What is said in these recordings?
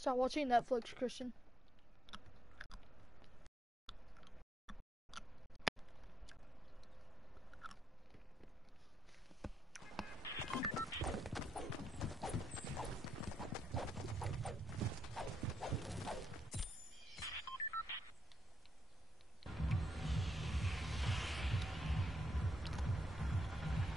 Stop watching Netflix, Christian.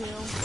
You.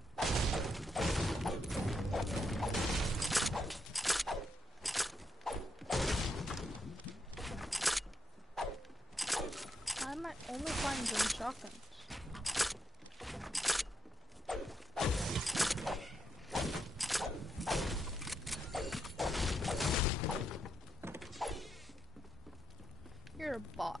A bot.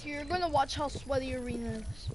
Matthew, you're gonna watch how sweaty arena is.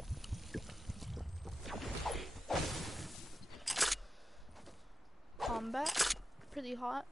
Combat, pretty hot.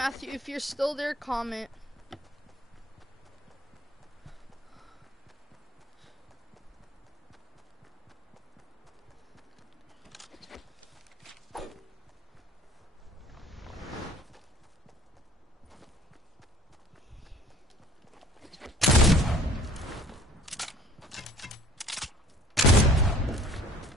Matthew, if you're still there, comment.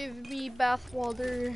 Give me bathwater.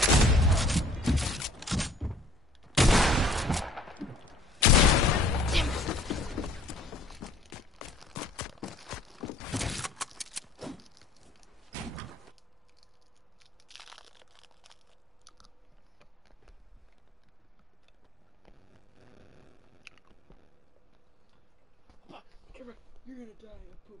You're gonna die of poop.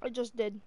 I just did.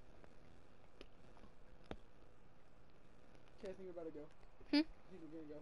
Okay, I think we're about to go. Hmm? I think we're gonna go.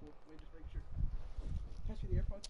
Pool. Wait, just make sure. Pass me the AirPods.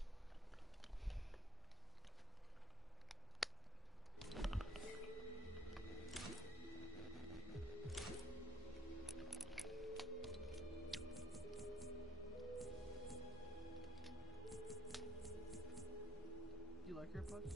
Do you like AirPods?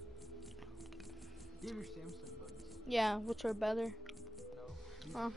You your Samsung buds. Yeah, which are better? No. Oh.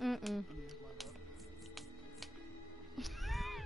An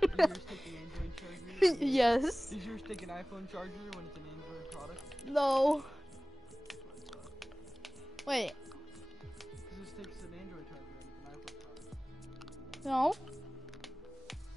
Android charger? yes. Does yours take an iPhone charger when it's an Android product? No. That's what I thought. Wait. Because this takes an Android charger and an iPhone product. No.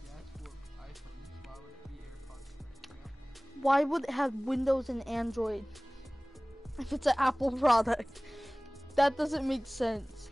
Yeah, it's for iPhones. Why would it be AirPods for anything else? Why would it have Windows and Android if it's an Apple product? That doesn't make sense.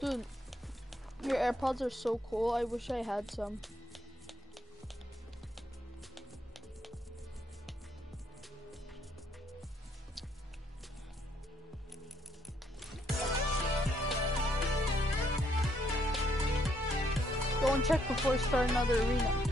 Dude, your AirPods are so cool. I wish I had some. I start another arena.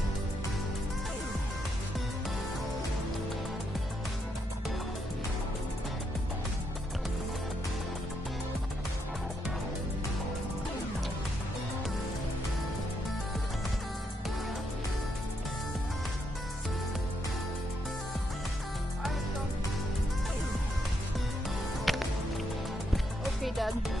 Dad.